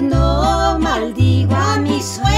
No maldigo a mi suerte,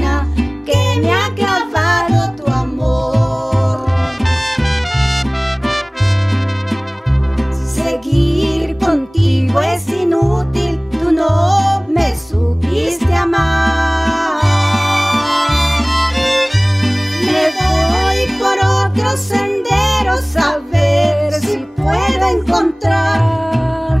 si puedo encontrar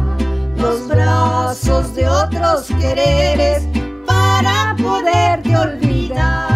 los brazos de otros quereres para poderte olvidar.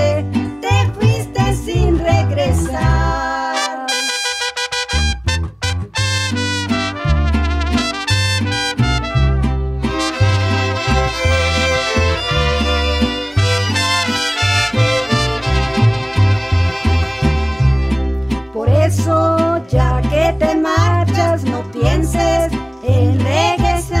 Ya que te marchas, no pienses en regresar.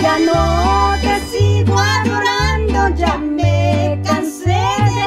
Ya no te sigo adorando, ya me cansé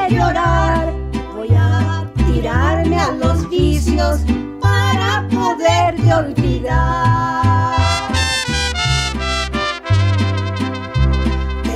de llorar. Voy a tirarme a los vicios para poderte olvidar.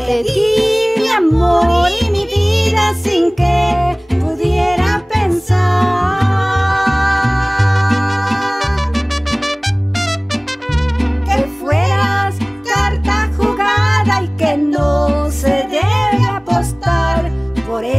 Te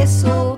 preço.